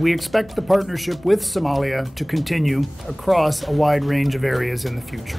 We expect the partnership with Somalia to continue across a wide range of areas in the future.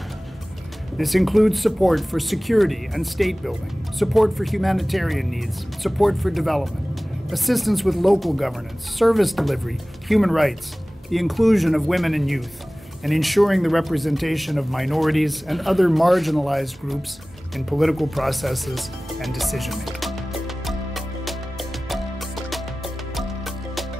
This includes support for security and state building, support for humanitarian needs, support for development, assistance with local governance, service delivery, human rights, the inclusion of women and youth, and ensuring the representation of minorities and other marginalized groups in political processes and decision making.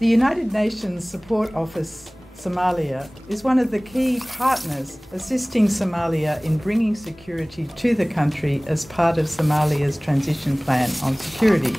The United Nations Support Office Somalia is one of the key partners assisting Somalia in bringing security to the country as part of Somalia's transition plan on security.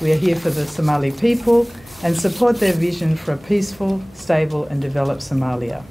We are here for the Somali people and support their vision for a peaceful, stable, and developed Somalia.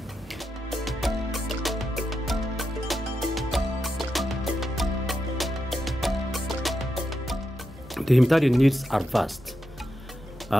The humanitarian needs are vast.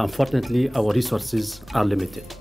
Unfortunately, our resources are limited.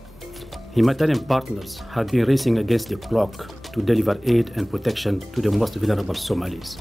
Humanitarian partners have been racing against the clock to deliver aid and protection to the most vulnerable Somalis.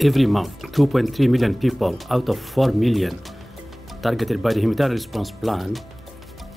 Every month, 2.3 million people out of 4 million targeted by the humanitarian response plan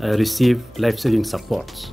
uh, receive life-saving supports.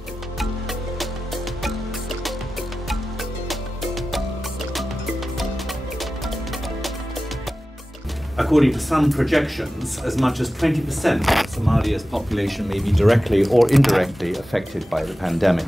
According to some projections, as much as 20% of Somalia's population may be directly or indirectly affected by the pandemic.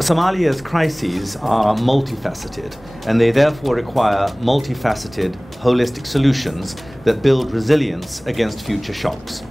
Somalia's crises are multifaceted, and they therefore require multifaceted, holistic solutions that build resilience against future shocks.